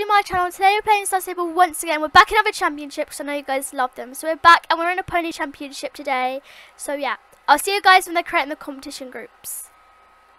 to my channel. Today we're playing Star Stable once again. We're back in another championship because I know you guys love them. So we're back and we're in a pony championship today. So yeah, I'll see you guys when they're creating the competition groups.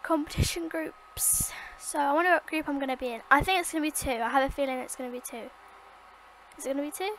Competition groups. So I wonder what group I'm going to be in. I think it's going to be two. I have a feeling it's going to be two. Is it going to be two?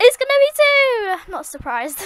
It's going to be two! I'm not surprised.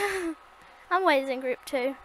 I'm always in group two.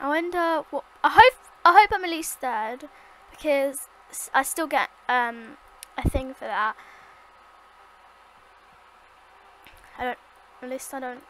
I wonder what I hope I hope I'm at least third because I still get um a thing for that. I don't at least I don't